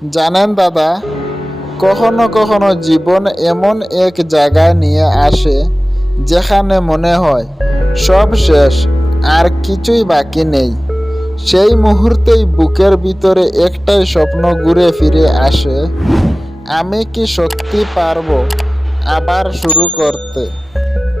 জানেন দাদা, কখনো কখনো জীবন এমন এক জায়গায় নিয়ে আসে যেখানে মনে হয় সব শেষ, আর কিছুই বাকি নেই। সেই মুহূর্তেই বুকের ভিতরে একটাই স্বপ্ন ঘুরে ফিরে আসে, আমি কি সত্যি পারব আবার শুরু করতে?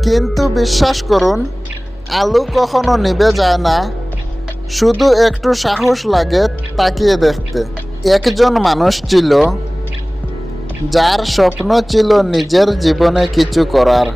কিন্তু বিশ্বাস করুন, আলু কখনো নিবে যায় না, শুধু একটু সাহস লাগে তাকিয়ে দেখতে। একজন মানুষ ছিল যার স্বপ্ন ছিল নিজের জীবনে কিছু করার।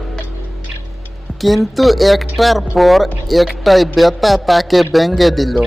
কিন্তু একটার পর একটাই বেতা তাকে ব্যঙ্গে দিল।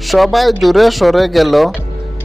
সবাই দূরে সরে গেল,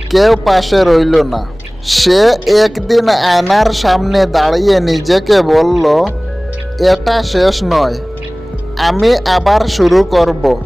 কেউ পাশে রইল না। সে একদিন আয়নার সামনে দাঁড়িয়ে নিজেকে বলল, এটা শেষ নয়, আমি আবার শুরু করব।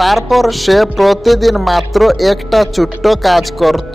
তারপর সে প্রতিদিন মাত্র একটা ছোট্ট কাজ করত।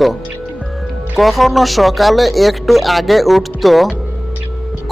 কখনো সকালে একটু আগে উঠত,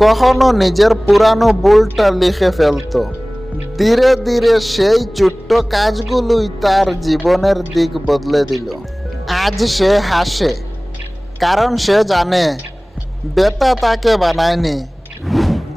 কখনো নিজের পুরানো ভুলটা লিখে ফেলতো। ধীরে ধীরে সেই ছোট্ট কাজগুলোই তার জীবনের দিক বদলে দিল। আজ সে হাসে, কারণ সে জানে বেতা তাকে বানায়নি,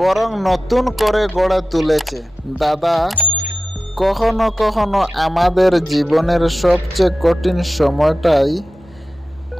বরং নতুন করে গড়ে তুলেছে। দাদা? কখনো কখনো আমাদের জীবনের সবচেয়ে কঠিন সময়টাই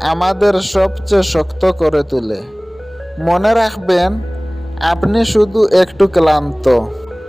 আমাদের সবচেয়ে শক্ত করে তোলে। মনে রাখবেন, আপনি শুধু একটু ক্লান্ত।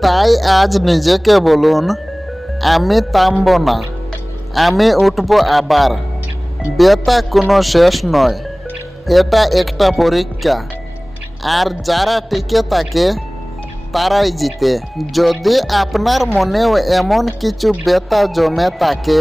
তাই আজ নিজেকে বলুন, আমি থামব না, আমি উঠব আবার। বেতা কোনো শেষ নয়, এটা একটা পরীক্ষা। আর যারা টিকে থাকে তারাই জিতে। যদি আপনার মনেও এমন কিছু বেতা জমে থাকে,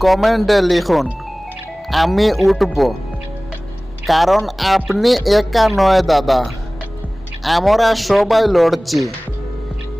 কমেন্টে লিখুন, আমি উঠব। কারণ আপনি একা নয় দাদা, আমরা সবাই লড়ছি।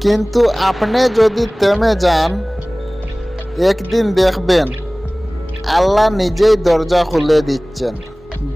কিন্তু আপনি যদি থেমে যান, একদিন দেখবেন, আল্লাহ নিজেই দরজা খুলে দিচ্ছেন।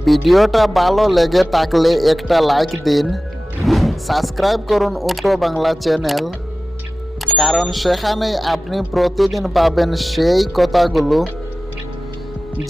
ভিডিওটা ভালো লেগে থাকলে একটা লাইক দিন। সাবস্ক্রাইব করুন উটো বাংলা চ্যানেল, কারণ সেখানেই আপনি প্রতিদিন পাবেন সেই কথাগুলো,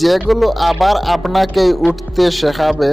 যেগুলো আবার আপনাকে উঠতে শেখাবে।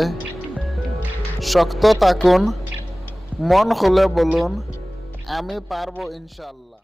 শক্ত থাকুন, মন খুলে বলুন, আমি পারব ইনশাল্লাহ